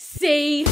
see.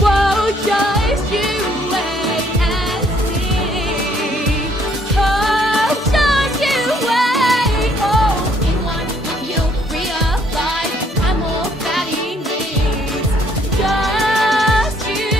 Whoa, just you wait and see. Oh, just you wait. Oh, in life you'll realize I'm all that he needs. Just you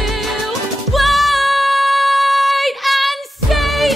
wait and see.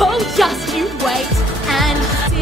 Oh, just you wait and see.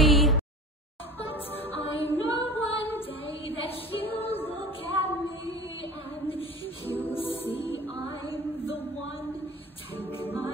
Look at me and you'll see I'm the one. Take my